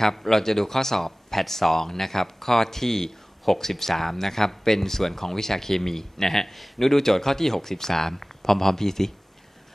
ครับเราจะดูข้อสอบแพท2นะครับข้อที่ 63นะครับเป็นส่วนของวิชาเคมีนะฮะดูดูโจทย์ข้อที่ 63 พร้อมๆพี่สิ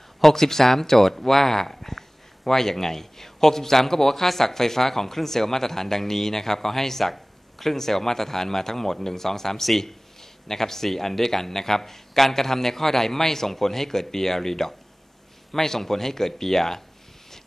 63 โจทย์ว่าว่าอย่างไง 63 ก็บอกว่าค่าศักไฟฟ้าของครึ่งเซลล์มาตรฐานดังนี้นะครับก็ให้ศักครึ่งเซลล์มาตรฐานมาทั้งหมด 1 2 3 4นะครับ4อันด้วยกันนะครับการกระทำในข้อใดไม่ส่งผลให้เกิดเปียรีดอกไม่ส่งผลให้เกิดเปีย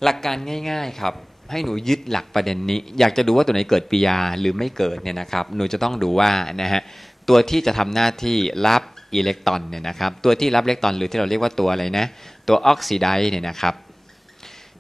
หลักการง่าย ๆครับ ให้หนูยึดหลักประเด็นนี้ อยากจะดูว่าตัวไหนเกิดปียาหรือไม่เกิดเนี่ยนะครับ หนูจะต้องดูว่านะฮะตัวที่จะทำหน้าที่รับอิเล็กตรอนเนี่ยนะครับ ตัวที่รับอิเล็กตรอนหรือที่เราเรียกว่าตัวอะไรนะ ตัวออกซิไดซ์เนี่ยนะครับ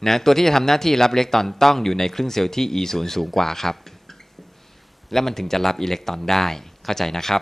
นะตัวที่จะทำหน้าที่รับอิเล็กตรอนต้องอยู่ในครึ่งเซลล์ที่ e 0สูงกว่าครับ แล้วมันถึงจะรับอิเล็กตรอนได้เข้าใจนะครับ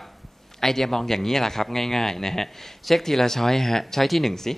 ไอเดียมองอย่างนี้แหละครับ ง่ายๆนะฮะเช็คทีละช้อยฮะช้อยที่ 1สิ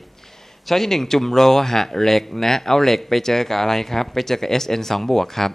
ช้อยที่1จุ่มโลหะเหล็กนะ เอาเหล็กไปเจอกับอะไรครับ ไปเจอกับ Sn 2บวกครับ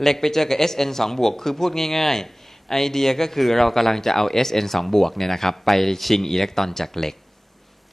เหล็กไปเจอกับ Sn 2บวกคือพูดง่ายๆ ไอเดียก็คือเรากำลังจะเอา Sn 2บวกเนี่ยนะครับ ไปชิงอิเล็กตรอนจากเหล็ก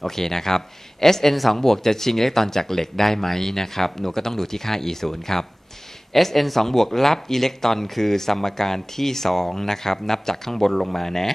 โอเคนะครับ Sn 2บวกจะชิงอิเล็กตรอนจากเหล็กได้ไหมนะครับ หนูก็ต้องดูที่ค่า E 0ครับ Sn 2บวกรับอิเล็กตรอนคือสมการที่2นะครับ นับจากข้างบนลงมานะ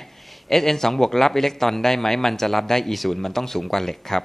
Sn 2บวกรับอิเล็กตรอนได้ไหมมันจะรับได้ E 0มันต้องสูงกว่าเหล็กครับ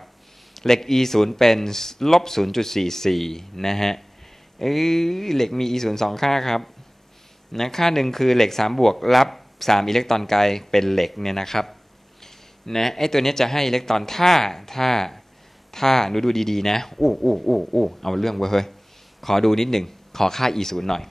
เหล็ก E 0เป็นลบ0.44 นะฮะเอ้ยเหล็กมี E 0 2ค่าครับนะค่าหนึ่งคือเหล็ก 3 บวกรับ 3 อิเล็กตรอนไกลเป็นเหล็กเนี่ยนะครับนะไอตัวนี้จะให้อิเล็กตรอนถ้าถ้าถ้าหนูดูดีๆนะอู้อู้อู้อู้เอาเรื่องเว้ยเฮ้ยขอดูนิดหนึ่งขอค่า E 0หน่อย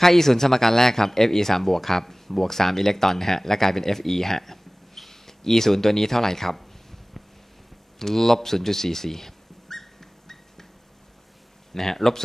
ค่า E 0สมการแรกครับ Fe 3บวกครับ บวก 3 อิเล็กตรอนฮะ แล้วกลายเป็น Fe ฮะ E 0ตัวนี้เท่าไหร่ครับ ลบ 0.44 นะฮะ ลบ 0.44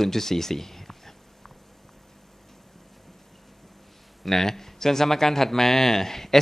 นะ ส่วนสมการถัดมา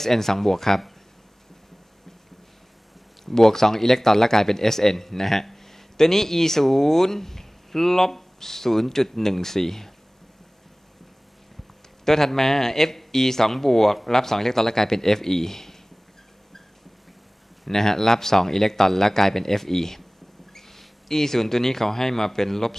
Sn 2 บวกครับ บวก 2 อิเล็กตรอนแล้วกลายเป็น Sn นะฮะ ตัวนี้ E 0ลบ 0.14 ตัวถัดมา Fe 2 บวก รับ 2 อิเล็กตรอนแล้วกลายเป็น Fe นะฮะ รับ 2 อิเล็กตรอนแล้วกลายเป็น Fe E 0ตัวนี้เขาให้มาเป็นลบ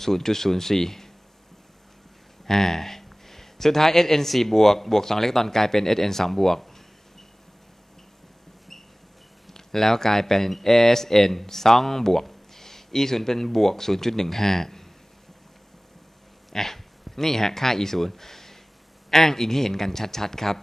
0.04อ่าสุดท้าย Sn 4บวก บวก 2 อิเล็กตรอนกลายเป็น Sn 2 บวก แล้วกลายเป็น Sn 2 บวก E 0เป็นบวก 0.15อะนี่ฮะ ค่า E 0 อ้างอิงให้เห็นกันชัดๆครับ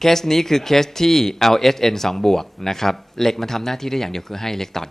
เคสนี้คือเคสที่เอา Sn 2 บวกนะครับเหล็กมันทำหน้าที่ได้อย่างเดียวคือให้อิเล็กตรอน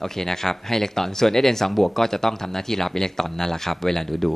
โอเคนะครับให้อิเล็กตรอนส่วน Sn 2บวกก็จะต้องทำหน้าที่รับอิเล็กตรอนนั่นแหละครับเวลาดูดู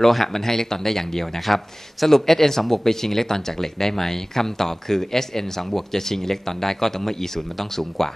โลหะมันให้อิเล็กตรอนได้อย่างเดียวนะครับสรุป Sn 2บวกไปชิงอิเล็กตรอนจากเหล็กได้ไหมคำตอบคือ Sn 2บวกจะชิงอิเล็กตรอนได้ก็ต่อเมื่อ E 0มันต้องสูงกว่า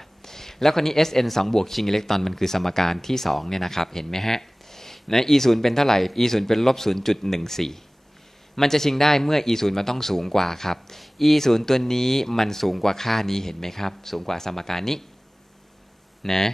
แล้วคราวนี้ Sn 2บวกชิงอิเล็กตรอนมันคือสมการที่2เนี่ยนะครับเห็นไหมฮะ นะ E 0เป็นเท่าไหร่ E 0เป็นลบ0.14มันจะชิงได้เมื่อ e 0มันต้องสูงกว่าครับ e 0ตัวนี้มันสูงกว่าค่านี้เห็นไหมครับ สูงกว่าสมการนี้นะ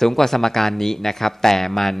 สูงกว่าสมการนี้นะครับ แต่มัน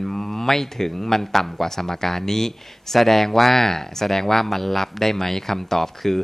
ไม่ถึงมันต่ำกว่าสมการนี้ แสดงว่าแสดงว่ามันรับได้ไหมคำตอบคือ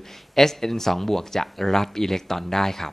Sn 2บวกจะรับอิเล็กตรอนได้ครับ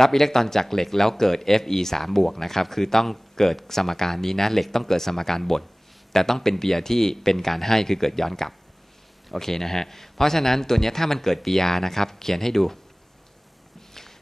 รับอิเล็กตรอนจากเหล็กแล้วเกิด Fe 3บวกนะครับ คือต้องเกิดสมการนี้นะเหล็กต้องเกิดสมการบน แต่ต้องเป็นเปียที่เป็นการให้คือเกิดย้อนกลับโอเคนะฮะเพราะฉะนั้นตัวนี้ถ้ามันเกิดปียานะครับ เขียนให้ดู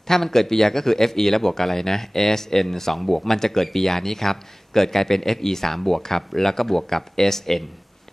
ถ้ามันเกิดปียาก็คือ Fe แล้วบวกอะไรนะ Sn 2 บวก มันจะเกิดปียานี้ครับ เกิดกลายเป็น Fe 3 บวกครับ แล้วก็บวกกับ Sn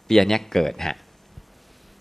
ปียานี้เกิดฮะ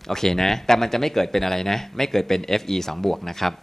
โอเคนะ แต่มันจะไม่เกิดเป็นอะไรนะ ไม่เกิดเป็น Fe 2 บวกนะครับ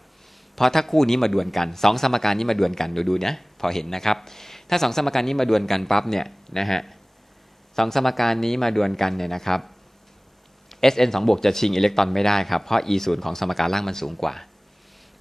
เพราะถ้าคู่นี้มาดวลกัน 2 สมการนี้มาดวลกันดูดูนะ พอเห็นนะครับ ถ้า 2 สมการนี้มาดวลกันปั๊บเนี่ยนะฮะ สองสมการนี้มาดวลกันเนี่ยนะครับ Sn 2บวกจะชิงอิเล็กตรอนไม่ได้ครับ เพราะ E 0ของสมการล่างมันสูงกว่า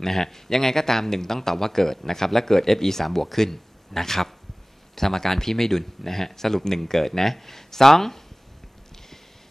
นะฮะยังไงก็ตาม 1 ต้องตอบว่าเกิดนะครับ และเกิด Fe 3บวกขึ้นนะครับ สมการพี่ไม่ดุลนะฮะสรุป 1 เกิดนะ 2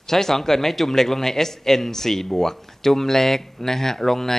ใช้ 2 เกิดไหมจุ่มเหล็กลงใน Sn 4บวก จุ่มเหล็กนะฮะลงใน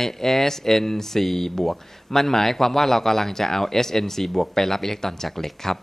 Sn 4บวก มันหมายความว่าเรากำลังจะเอา Sn 4บวกไปรับอิเล็กตรอนจากเหล็กครับ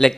เหล็ก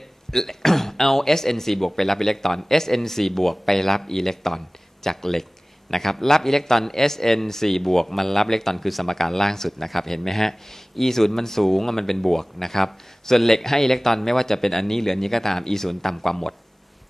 เอา SN4 บวกไปรับอิเล็กตรอน SN4 บวกไปรับอิเล็กตรอนจากเหล็กนะครับรับอิเล็กตรอน SN4 บวกมันรับอิเล็กตรอนคือสมการล่างสุดนะครับเห็นไหมฮะ E0 มันสูงมันเป็นบวกนะครับส่วนเหล็กให้อิเล็กตรอนไม่ว่าจะเป็นอันนี้หรืออันนี้ก็ตาม E0 ต่ำกว่าหมด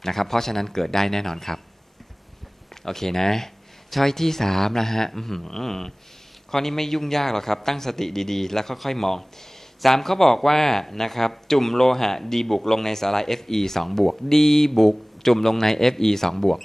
นะครับเพราะฉะนั้นเกิดได้แน่นอนครับโอเคนะช้อยที่สามนะฮะข้อนี้ไม่ยุ่งยากหรอกครับ ตั้งสติดีๆ แล้วค่อยๆมอง สามเขาบอกว่านะครับจุ่มโลหะดีบุกลงในสาลาย Fe 2 บวกดีบุกจุ่มลงใน Fe 2 บวก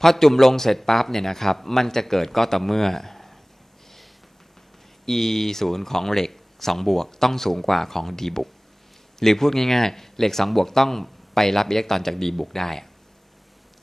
พอจุ่มลงเสร็จปั๊บเนี่ยนะครับมันจะเกิดก็ต่อเมื่อ e 0ของเหล็ก 2 บวกต้องสูงกว่าของ d บวกหรือพูดง่ายๆ เหล็ก 2 บวกต้องไปรับอิเล็กตรอนจาก d บวกได้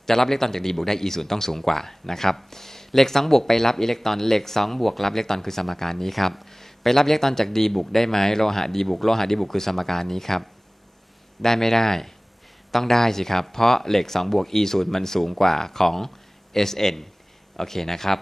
จะรับอิเล็กตรอนจาก d บวกได้ e 0ต้องสูงกว่านะครับเหล็ก 2 บวกไปรับอิเล็กตรอนเหล็ก 2 บวกรับอิเล็กตรอนคือสมการนี้ครับ ไปรับอิเล็กตรอนจาก d บวกได้ไหมโลหะ d บวกโลหะ d บวกคือสมการนี้ครับ ได้ไม่ได้ ต้องได้สิครับ เพราะเหล็ก2บวก e 0มันสูงกว่าของ sn โอเคนะครับ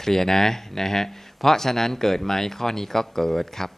เคลียร์นะนะฮะ เพราะฉะนั้นเกิดไหมข้อนี้ก็เกิดครับ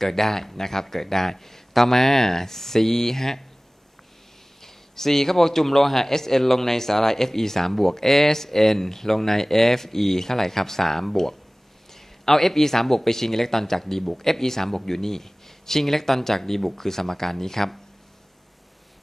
เกิดได้นะครับ เกิดได้ ต่อมา C ฮะ C เขาบอกจุ่มโลหะ Sn ลงในสาลาย Fe 3บวก Sn ลงใน Fe เท่าไหร่ครับ 3 บวก เอา Fe 3บวกไปชิงอิเล็กตรอนจาก D บวก Fe 3บวกอยู่นี่ ชิงอิเล็กตรอนจาก D บวกคือสมการนี้ครับ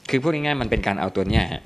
คือพูดง่ายๆมันเป็นการเอาตัวเนี้ยฮะ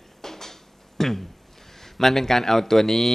มันเป็นการเอาตัวนี้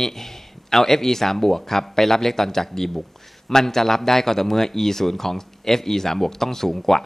เอา Fe 3บวกครับไปรับอิเล็กตรอนจาก D บวกมันจะรับได้ก็ต่อเมื่อ E 0ของ Fe 3บวกต้องสูงกว่า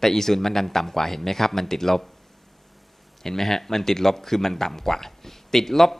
แต่ E 0มันดันต่ำกว่าเห็นไหมครับ มันติดลบ เห็นไหมฮะ มันติดลบคือมันต่ำกว่า ติดลบ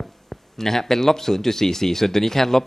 นะฮะเป็นลบ 0.44 ส่วนตัวนี้แค่ลบ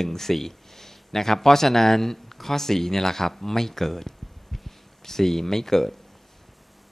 0.14 นะครับ เพราะฉะนั้นข้อ4เนี่ยแหละครับไม่เกิด4ไม่เกิด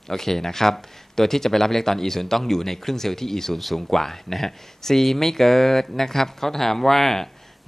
โอเคนะครับ ตัวที่จะไปรับอิเล็กตรอน E 0ต้องอยู่ในครึ่งเซลล์ที่ E 0สูงกว่านะฮะ C ไม่เกิดนะครับเขาถามว่า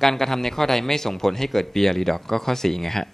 การกระทำในข้อใดไม่ส่งผลให้เกิดเปียรีดอกก็ข้อ4ไงฮะ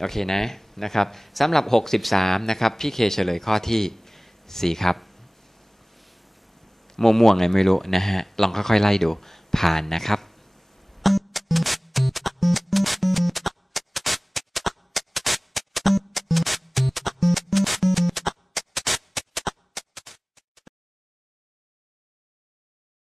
โอเคนะนะครับสำหรับ 63 นะครับ พี่เคเฉลยข้อที่ 4 ครับม่วงๆไงไม่รู้นะฮะ ลองค่อยๆ ไล่ดูผ่านนะครับ